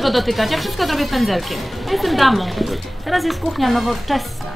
dotykać, ja wszystko zrobię pędzelkiem. Ja jestem damą. Teraz jest kuchnia nowoczesna.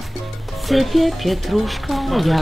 Sypię pietruszką, ja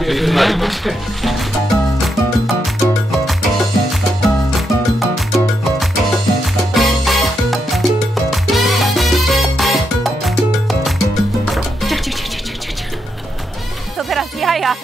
To teraz jaja.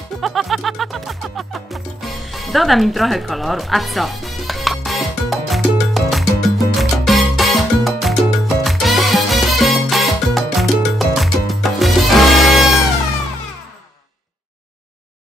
Dodam im trochę koloru. A co?